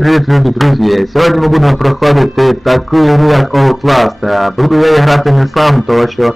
Привіт, любі друзі! Сьогодні ми будемо проходити таку ігру як Outlast. Е, Буду я її грати не сам, тому що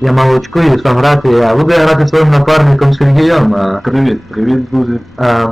я мало очкую сам грати, а буду я грати своїм напарником Сергієм. Е, Привіт, привіт, друзі. е,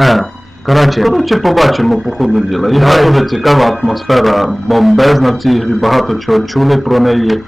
е, Коротше, Коротше, побачимо по ходу діла. Ігра Давай. дуже цікава, атмосфера бомбезна в цій ігрі, багато чого чули про неї.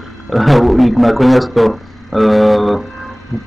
І наконець-то е,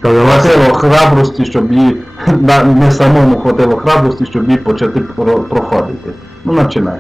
то вас хватило храбрості, щоб на- не самому хватило храбрості, щоб її почати про- проходити. Ну, починай.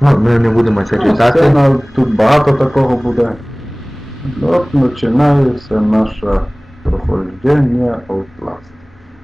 ну, ми не будемо це Ну, читати. сцена, тут багато такого буде. От починається наше проходження Outlast.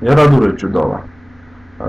Гра дуже чудова. Е,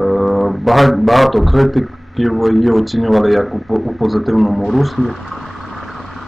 Багато критиків її оцінювали як у, у позитивному руслі.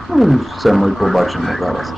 Ну все ми побачимо зараз.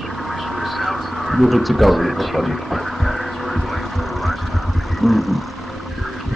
Дуже цікаво її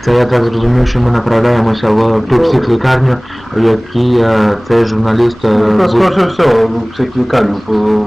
Це я так зрозумів, що ми направляємося в ту психлікарню, в якій е, цей журналіст... е, Ну, був- скоріше всього, в психлікарню, бо,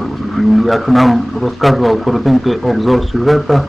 як нам розказував коротенький обзор сюжета,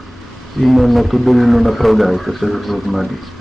іменно туди він і направляється, це журналіст.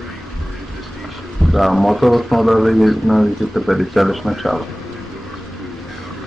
Да, Моторос навіть є навіть і тепер і це лише начало.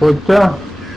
Хоча,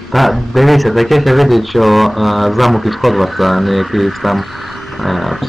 Та, дивися, таке ще видить, що е, замок із Хогвартса, а не якийсь там,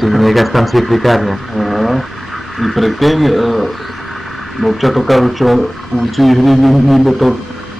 е, не якась там світлікарня. ага, і прикинь, е, бо вчето кажуть, що у цій грі він нібито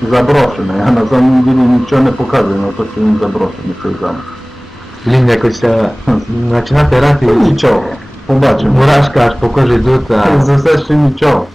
заброшений, а на самом деле нічого не показує на те, що він заброшений цей замок. Блін, якось е, починати грати, Ну, Нічого, побачимо. мурашка аж по кожі йдуть, а За все ще нічого.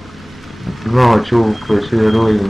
знову чув ігру і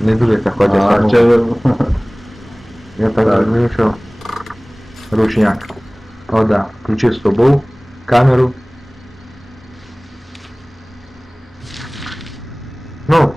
не дуже це хоче А, самому. чи... Я так розумію, що ручняк. О, да. Включив з собою камеру. Ну,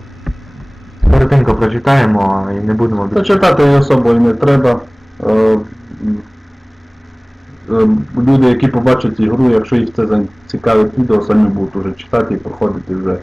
коротенько прочитаємо і не будемо більше. Почитати її особою не треба. Е, е, Люди, які побачать ігру, якщо їх це зацікавить відео, самі будуть уже читати і проходити вже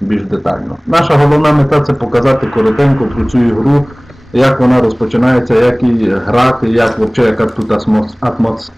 більш детально. Наша головна мета це показати коротенько про цю ігру, як вона розпочинається, як її грати, як взагалі, яка тут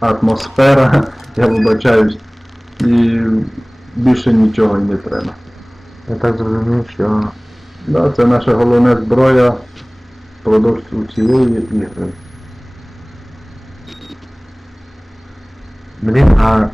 атмосфера, я вибачаюсь, і більше нічого не треба. Я так зрозумів, що Да, це наша головна зброя впродовж цієї ігри. Блін, а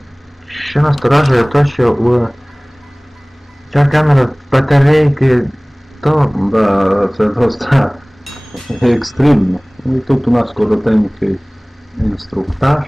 що насторажує то, що у ця камера батарейки, то Да, це просто екстремно. І тут у нас коротенький інструктаж.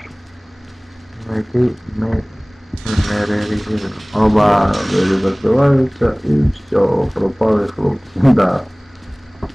на який ми не реагуємо. Оба. Двері закриваються і все, пропали хлопці. Да.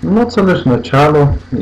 Ну це лише начало. Е,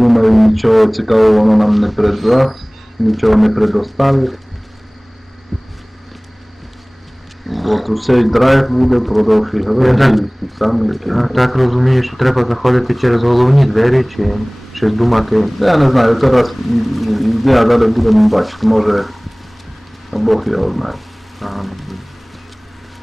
Думаю, нічого цікавого воно нам не придасть, нічого не предоставить. От усей драйв буде впродовж ігри, так- і саме. Я так розумію, що треба заходити через головні двері, чи щось думати. Я не знаю, зараз йде, а далі будемо бачити, може Бог його знає. А,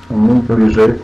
Ну, біжи.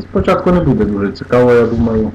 Спочатку не буде дуже цікаво, я думаю.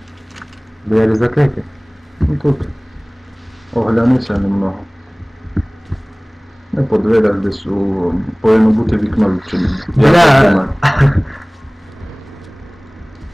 двері закриті. Ну тут оглянуся немного. Не по дверях десь у... повинно бути вікно відчинене. Я так Бля. думаю.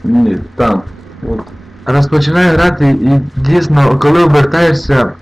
Ні, там. От Розпочинаю грати і дійсно, коли обертаєшся,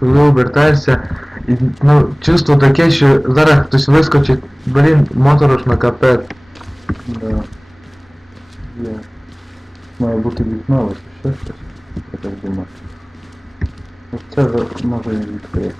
коли обертаєшся, і, ну, чувство таке, що зараз хтось вискочить, блін, моторошно капець. Да. Є. Має бути вікно, але ще щось. Я так думаю. Оце може і відкрити.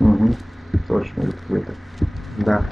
Угу. Точно відкрити. Да.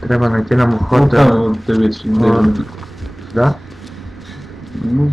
Треба знайти нам Ну там от дивись, де, О. да? ну,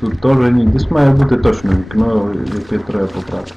тут теж ні. Десь має бути точно вікно, яке треба поправити.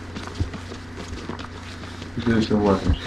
Дивися уважніше.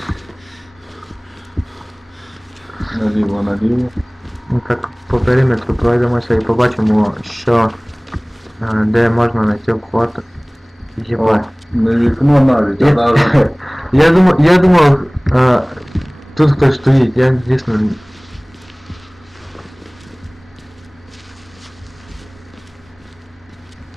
Наліво, наліво. Ну так по периметру пройдемося і побачимо, що е, де можна знайти вход. О, Єбать. Не вікно навіть, а Я, навіть. я думав, я думав, е, тут хтось стоїть, я дійсно.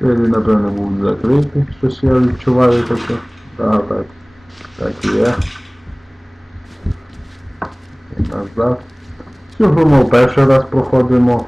двері, напевно, будуть закриті, щось я відчуваю таке. Так, так. Так і є. І назад. Цю гру ми перший раз проходимо.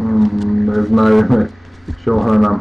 М, Не знаю, що вона нам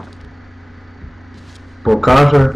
покаже.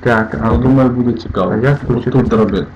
Так, а Але думаю, буде цікаво. А як включити? тут робити.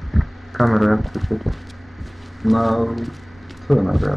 камеру як включити? На це, наверное.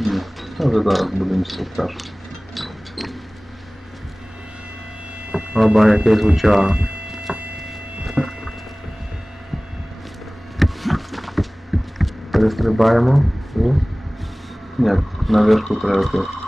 Ні. Може зараз будемо інструктаж. Оба, яке звучало. Перестрибаємо і... Ні, наверху треба.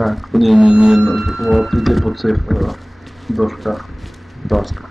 Тут. Так, Ні, ні, ні, ну, от іди по цих е, дошках. доска.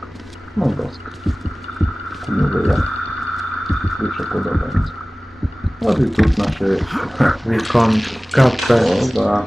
Ну, доска. Кому де я. Більше подобається. От і тут наші. Вікон. О, Капець. да.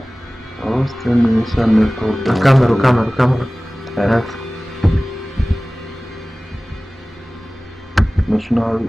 Ось це мені ще не На подобається. камеру, камеру, камеру. Е, Ет. Ночна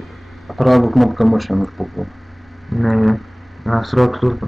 права кнопка миші не впукла. Не, не. А, срок служби.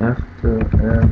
F, T, E.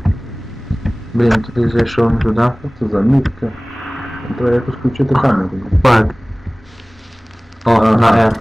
Блін, туди зайшов туди. Це за мітка? Треба якось включити камеру. Пак. О, на R.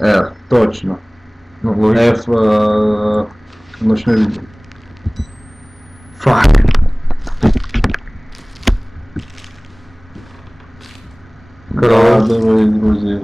F, точно. Ну. F е, ночне відео. Фак. Да, друзі.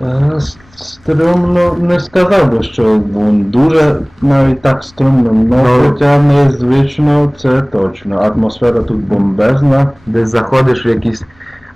Е, с- Стрьомно не сказав би, що він дуже навіть так стрьомно, Ну. але хоча незвично, це точно. Атмосфера тут бомбезна. Десь заходиш в якісь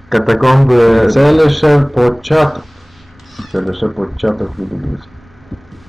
катакомби. Це лише початок. Це лише початок буде.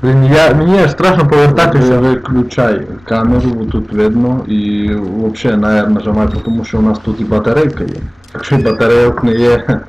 Блін, я, мені аж страшно Ти повертатися. виключай камеру, бо тут видно, і взагалі на R нажимай, тому що у нас тут і батарейка є. Якщо батарейок не є.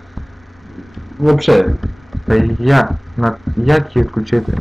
Взагалі, Як? На, як її включити?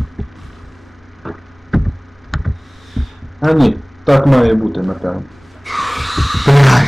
а ні, так має бути, напевно. Блядь.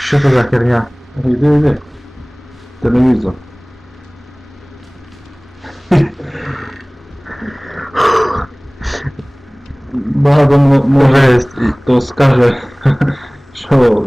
Що це за херня? Іди, іди. Телевізор. Багато може хто скаже, що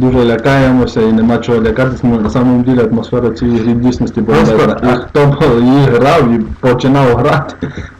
дуже лякаємося і нема чого лякатися, але на самом деле атмосфера цієї гри дійсності Просто- А хто б її грав і починав грати,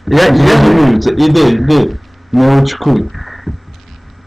Я, я дивуюся, іди, іди, не очкуй.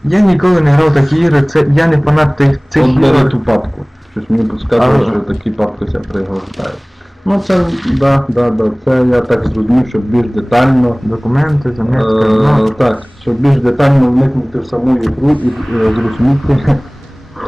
я ніколи не грав такі ігри, це я не фанат тих, цих От бери ту папку. Щось мені підказує, що такі папки ся пригортають. Ну це, да, да, да, це я так зрозумів, щоб більш детально. Документи, заметки, Е, так, щоб більш детально вникнути в саму ігру і е, зрозуміти,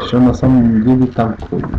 що на самом ділі там коїться.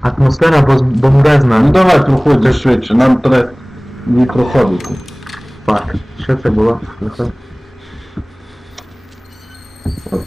Атмосфера бомбезна. Ну давай проходь швидше, нам треба не проходити. Фак. Що це було? От.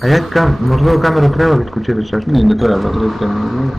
А як кам... можливо камеру треба відключити ж? Ні, не треба, треба. Ну,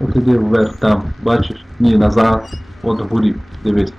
от іди вверх там, бачиш? Ні, назад, от вгорі, дивись.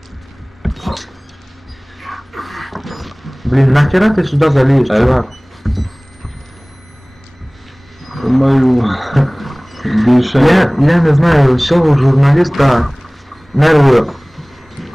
Блін, нахера ти сюди заліз, Е. чувак? Думаю, більше. Я, я не знаю, всього журналіста нерви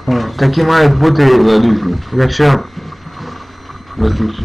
А, такі мають бути, Залізні. якщо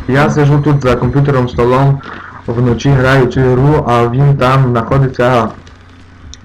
я сижу тут за комп'ютером столом, вночі граю цю гру, а він там знаходиться.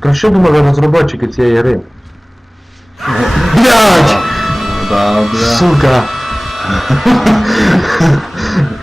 Про що думали розробники цієї гри? Блять! Да, бля. Сука!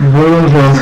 Боже.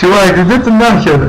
Чувак, іди ти нахер!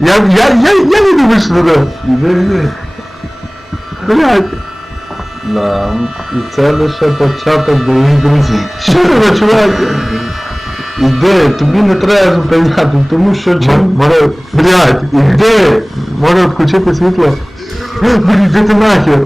Я, я, я, я не думаю, що туди! Іди, іди. Блять! Да, і це лише початок дорогих друзів. Що це чувак? Іди, тобі не треба зупиняти, тому що чим... Може, блять, Іди! може включити світло? Блін, іди ти нахер!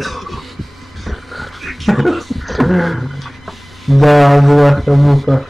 Да, бляха муха.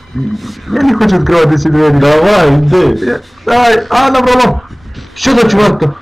Я не хочу відкривати ці двері. Давай, іди! Ай, а, набрало! Що за чувак то?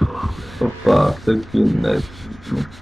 Опа, це кінець.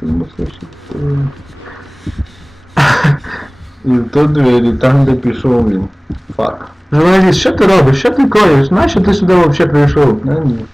Ну. І в ту двері, там де пішов він. Фак. Журналіст, що ти робиш? Що ти коїш? Нащо ти сюди взагалі прийшов? Не, ні.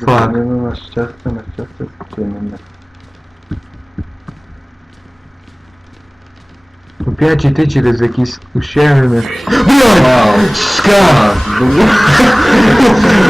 Фак. на щастя, на щастя, спокійно. Опять іти через якісь ущелини. Ска!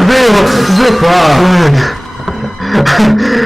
Диво! Жопа!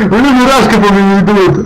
Вони мурашки по мені йдуть.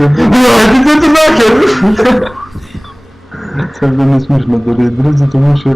Блядь, іди ти нахер! Це вже не смішно, дорогі друзі, тому що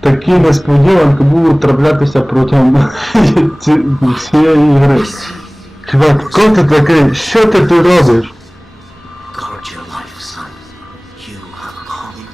такі несподіванки будуть траплятися протягом ці- всієї гри. Чувак, хто ти такий? Що ти тут робиш? Guard your life, son. You have a calling.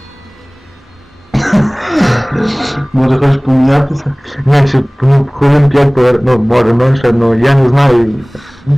Може хочеш помінятися? Ні, ще ну, хвилин 5 повер... ну може менше, ну я не знаю.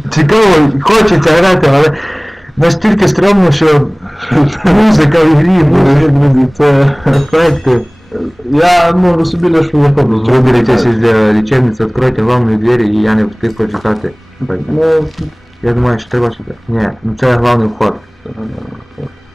Цікаво, хочеться грати, але настільки стрьомно, що музика в грі, Дорогі ну, друзі, це ефекти. я можу собі лише виходити. Выберитесь из э, лечебницы, откройте главные двери, и я не встиг почитати. Ну, Я думаю, що треба сюди. Ні, ну це главний вход.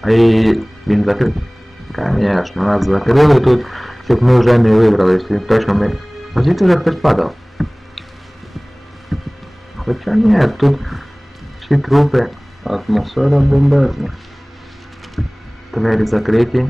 А і він закрив. Конечно, нас закрили тут, щоб ми вже не вибрались. І точно ми. А звідти вже хтось падав. Хоча ні, тут всі трупи, атмосфера бомбезна. двері закриті.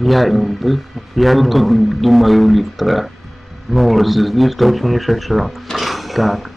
Я, я ну, тут, думаю, ліфт треба. Ну, Щось із ліфтом. точніше, що. Так.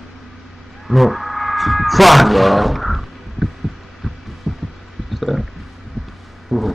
Ну. Фак! Вау. Все. Угу.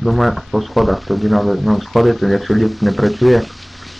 Думаю, по сходах тоді треба нам сходити, якщо ліфт не працює,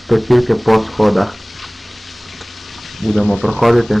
то тільки по сходах. Будемо проходити.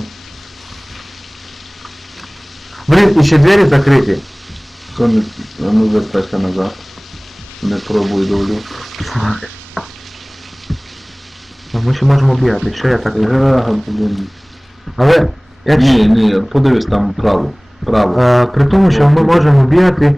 Блін, і ще двері закриті. Не, а ну вертайся назад. Не пробуй долю. Фак. Ну, Ми ще можемо бігати, що я так. Гра, блін. Але якщо. Ні, ні, подивись там право. Право. Е, при тому, що ми можемо бігати,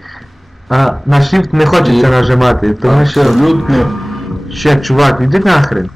а на shift не хочеться Ні. нажимати, тому що Абсолютно. ще чувак, іди нахрен.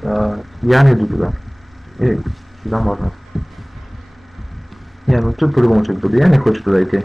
Так. Я не йду туди. І сюди можна. Ні, ну тут по-любому щось буде, я не хочу туди йти.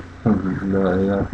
Да, я.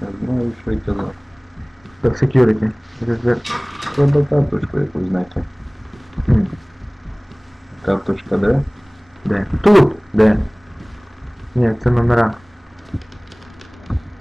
Я знаю, що й казав. Так, security. Треба карточку якусь знайти. Карточка де? Де? Тут! Де? Ні, це номера.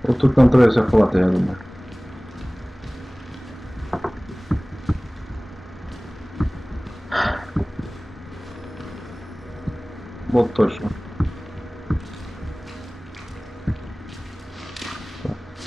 От тут нам треба заховати, я думаю. От точно.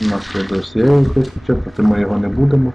У нас є досі чепити, ми його не будемо.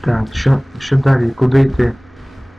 Так, що, що далі? Куди йти?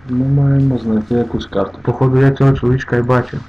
Ми маємо знайти якусь карту. Походу я цього чоловічка і бачив.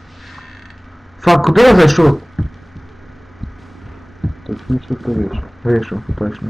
Фак, куди я зайшов? Точніше повіше. Вийшов, точно.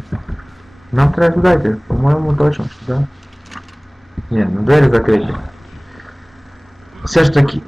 Нам треба сюди йти, по-моєму точно сюди. Ні, ну двері закриті. Все ж таки.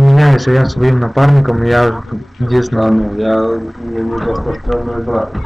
Поміняюся я своїм напарником, я дійсно. А ну, я мені просто стрімної брати.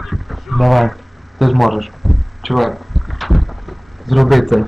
Давай, ти зможеш. Чувак. Зроби це.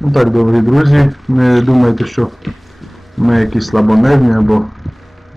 Ну так, добрі друзі, не думайте, що ми якісь слабонервні або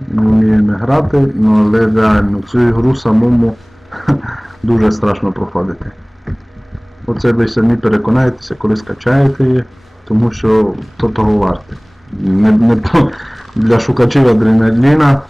не вміємо грати, ну але реально цю ігру самому дуже страшно проходити. Оце ви самі переконаєтеся, коли скачаєте її, тому що то того варте. Не, не для шукачів адреналіна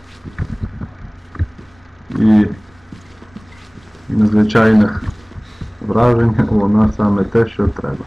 і незвичайних вражень вона саме те, що треба.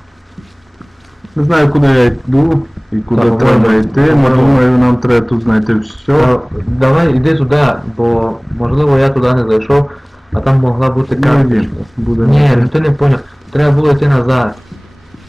Не знаю, куди я йду і куди Так, треба йти, думаю, нам треба тут знайти все. Давай іди туди, бо можливо я туди не зайшов, а там могла бути карточка. ні, буде Ні, ну ти не поняв. Треба було йти назад.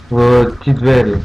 В ті двері.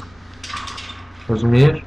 Розумієш?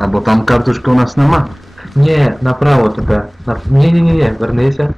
Або там карточки у нас нема. Ні, направо тепер. На... Ні, ні, ні, ні, вернися.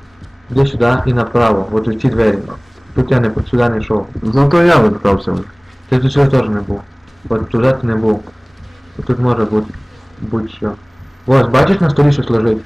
Іди сюди і направо. От у ті двері. Тут я не сюди не йшов. Зато я вертався. Ти тут сюди теж не був. От туди ти не був. Тут може бути будь-що. Ось, бачиш на столі щось лежить?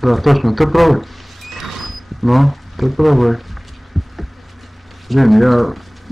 Так, точно, ти правий. Ну, ти правий. Блін, я...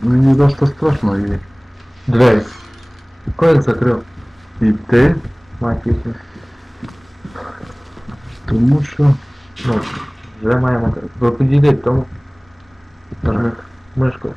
Мені досить страшно і... Двері. Їх закрив? І ти, Мать тому що... Ну, вже маємо. Ви підійди, тому. Нажми мишкою.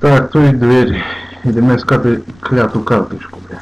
Так, то і двері. Йдемо скати кляту карточку, бля.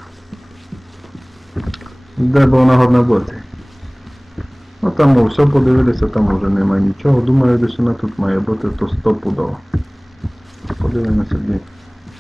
Де б вона годна бути? Ну там ми все подивилися, там вже немає нічого. Думаю, десь вона тут має бути, то стопудово. Подивимося, де.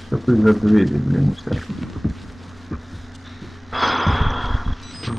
Що тут за двері, блін, все.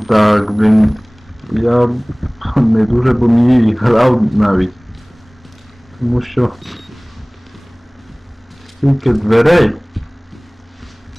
Так, блін. Я не дуже б мені грав навіть. Тому що стільки дверей,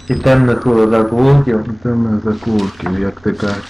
І темних закулків, темних закулків, як ти кажеш.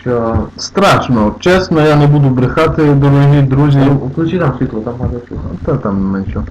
що... Страшно, чесно, я не буду брехати, дорогі друзі. Ну, Включи там світло, там може світло. Та там нічого.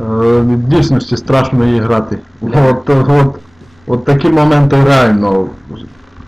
Е, В дійсності страшно її грати. От, от, от такі моменти реально.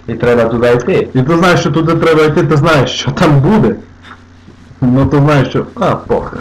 І треба туди йти. І ти знаєш, що туди треба йти, ти знаєш, що там буде. Ну ти знаєш, що. А, похер.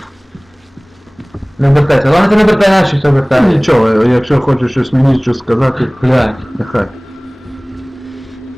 Не обертайся. Головне, ти не обертай наші, все обертай. Нічого, якщо хочеш щось мені щось сказати, Блядь. нехай.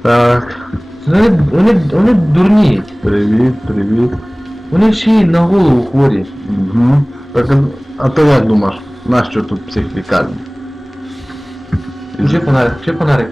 Так, Вони, вони, вони дурні. привіт, привіт. Вони всі на голову хворі. Угу. Так, а- то як думаєш, нащо тут психлікарня? Включи фонарик, включи фонарик.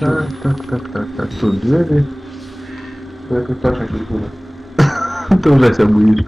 Так, так, так, так, так. Тут двері. Якось точно щось буде. Ти вже ся боїш.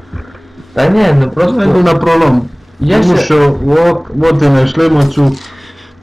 Та ні, ну Я йду на пролом. Я Тому ще- що от, от і знайшли ми цю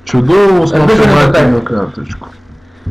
чудову дуже смакувательну не карточку.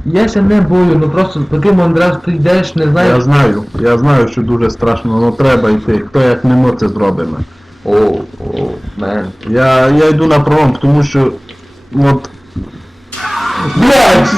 Я ся не бою, ну просто таким мандраж ти йдеш, не Я знаєш. знаю, я знаю, що дуже страшно, але треба йти. Хто як не ми це зробимо. О, о, мен. Я, я йду на пролом, тому що от. Блядь!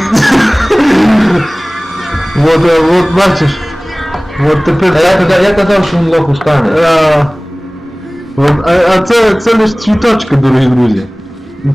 от, е, от бачиш. От тепер. Та я, казав- я казав, що він лоху стане. А, от, а, а це, це лише цвіточки, дорогі друзі.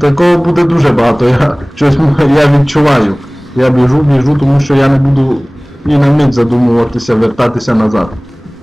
Такого буде дуже багато. Я щось я відчуваю. Я біжу, біжу, тому що я не буду і на мить задумуватися, вертатися назад.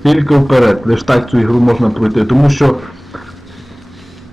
Тільки вперед. Лише так цю ігру можна пройти. Тому що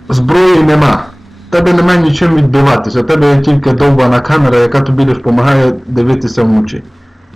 зброї нема. В тебе немає нічим відбиватися. У тебе є тільки довбана камера, яка тобі допомагає дивитися вночі.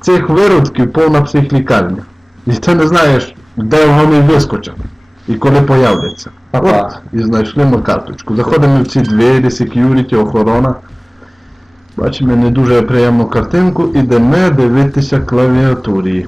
Цих виродків повна психлікарня. І ти не знаєш, де вони вискочать і коли появляться. От, і знайшли ми карточку. Заходимо в ці двері, security, охорона. Бачимо не дуже приємну картинку, ідемо дивитися клавіатурі.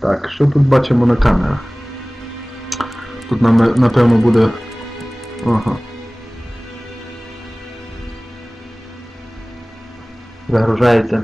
Так, що тут бачимо на камерах? Тут нам, напевно буде. Ага. Загружається.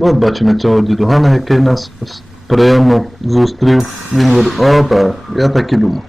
От бачимо цього дідугана, який нас приємно зустрів. Він говорить, о так, я так і думав.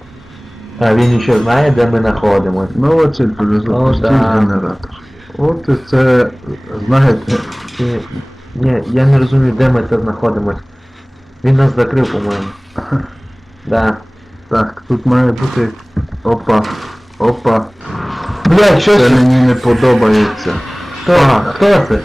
А він ще знає, де ми знаходимося. Ну оце тобі запустив генератор. От це, знаєте. Ні, я не розумію, де ми це знаходимось. Він нас закрив, по-моєму. Да. так, тут має бути. Опа, опа. Блядь, що Це це? мені не подобається. Хто? Фак. Хто це?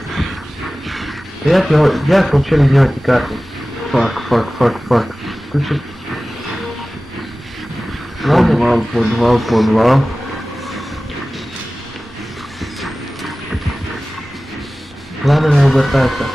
Та Як його, як вообще від нього тікати? Фак, фак, фак, фак. Включи. Подвал, подвал, подвал. Ладно, не обертайся.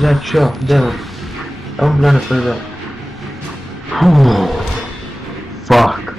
Блядь, що? Де він? А он, бля, не прийде. Фу. Фак.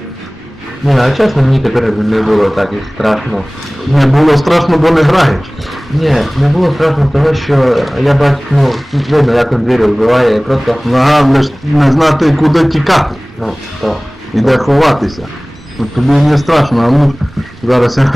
Ні, а чесно, мені тепер не було так і страшно. Не було страшно, бо не граєш. Ні, не було страшно того, що я бачу, ну, видно, як він двері вбиває, і просто, Нога лиш не знати, куди тікати. ну, то. І де ховатися. От тобі не страшно, а ну зараз я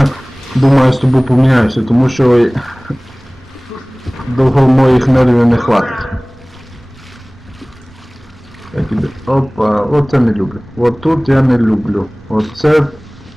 думаю з тобою поміняюся, тому що довго моїх нервів не хватить. Я тобі... Опа, оце не люблю. От тут я не люблю. Оце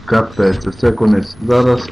капець, це конець. Зараз,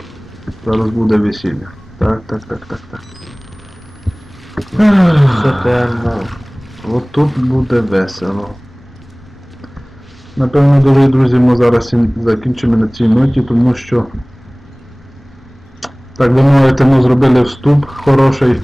зараз буде весілля. Так, так, так, так, так. Все темно. От тут буде весело. Напевно, дорогі друзі, ми зараз і закінчимо на цій ноті, тому що, так би мовити, ми зробили вступ хороший.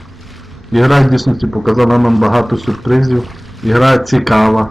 Ігра в дійсності показала нам багато сюрпризів. Ігра цікава.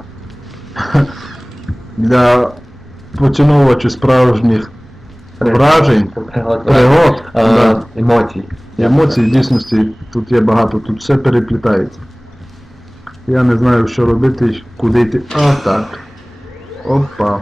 Для поціновувачів справжніх вражень, Пригод. А, да. Емоцій. Емоцій в дійсності тут є багато, тут все переплітається. Я не знаю, що робити, куди йти. А так. Опа.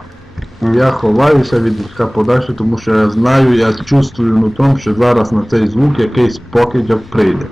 Я ховаюся від гріха подальше, тому що я знаю, я чувствую ну тому, що зараз на цей звук якийсь покидьок прийде.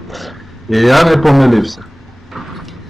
І я не помилився.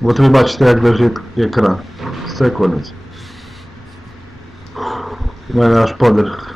От ви бачите, як лежить екран. Все конець. У мене аж подих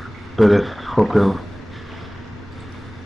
перехопило.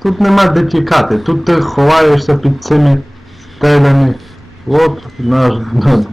Тут нема де тікати, тут ти ховаєшся під цими стелями. От наш, наш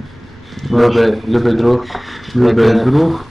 Любий, любий друг. любий Яке- друг.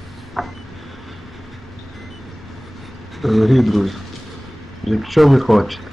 Дорогі друзі, якщо ви хочете.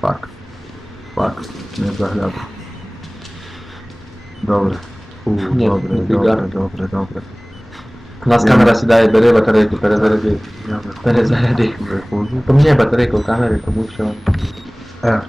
Фак. Фак, не заглядай. Добре. Фу, Ні, добре, ніфіга. добре, добре, добре. У нас камера сідає, бери батарейку, перезаряди. Перезаряди. Виходжу. Поміняй батарейку в камері, тому що... R.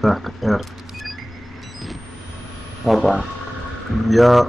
Так, R. Опа. Я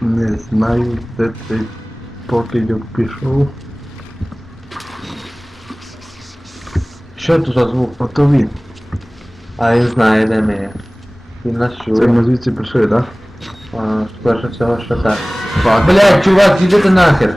не знаю, де цей покидьок пішов. Що тут за звук? Ото він. А він знає, де ми. Він нас Це ми звідси прийшли, так? А, Скоріше всього, що так. Блять, чувак, іди ти нахер.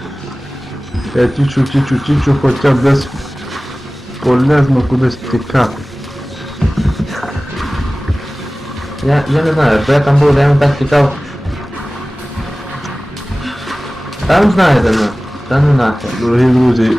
Я тічу, тічу, тічу, хоча б десь полезно кудись тікати. Я, я не знаю, бо я там був, я йому так тікав. Там знає де ми. Та ну нахер. Дорогі друзі,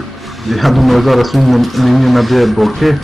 я думаю, зараз він мен- мені наб'є боки.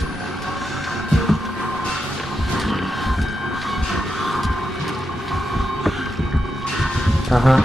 Ага.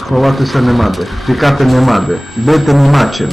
Ховатися нема де, тікати нема де, бити нема чим.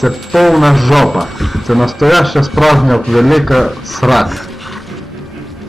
Це повна жопа. Це настояща справжня велика срака.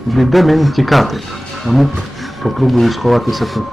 Де мені тікати? А ну попробую сховатися тут.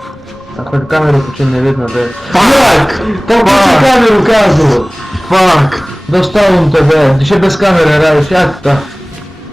А хоч камеру почти не видно, де. Фак! Включи камеру, кажу! Фак! Доставим тебе, ти ще без камери граєш, як та?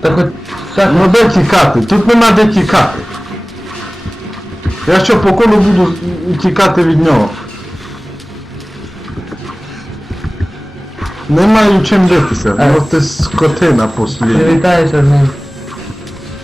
Та хоч. Ну де тікати? Тут нема де тікати. Я що по колу буду тікати від нього? Не маю чим битися, Е. ну ти скотина послідня. Привітайся з ним.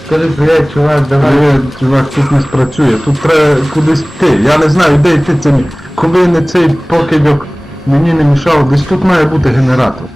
Скажи привіт, чувак, давай. Привіт, чувак, тут не спрацює, тут треба кудись йти. Я не знаю, де йти цим. Коли не цей покидьок мені не мішав, десь тут має бути генератор.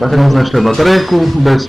Ми знайшли батарейку, десь.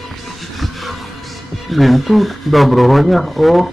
Він тут, доброго дня, о,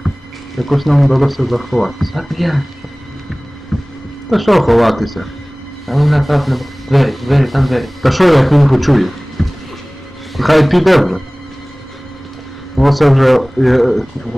якось нам вдалося заховатися. А блядь. Та що ховатися? А ну направ на... Двері, двері, там двері. Та що як він почує? Хай піде вже. Оце вже е,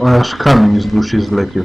аж камінь з душі злетів.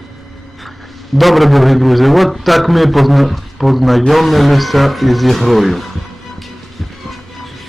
Добре, дорогі друзі, от так ми позна... познайомилися із ігрою.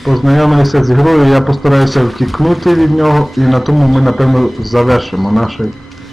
Познайомилися з ігрою, я постараюся втікнути від нього і на тому ми напевно завершимо наш,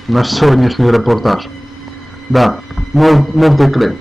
наш сьогоднішній репортаж. Да, ми, ми втекли.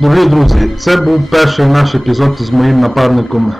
Дорогі друзі, це був перший наш епізод з моїм напарником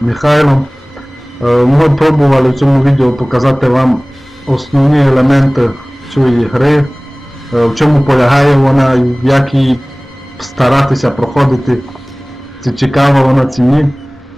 Михайлом. Е, Ми пробували в цьому відео показати вам основні елементи цієї гри, е, в чому полягає вона, як її старатися проходити, чи цікава вона чи ні.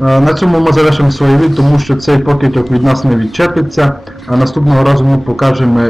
Е, На цьому ми завершимо своє відео, тому що цей покидьок від нас не відчепиться, а наступного разу ми покажемо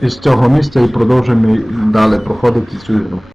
із цього місця і продовжимо далі проходити цю ігру.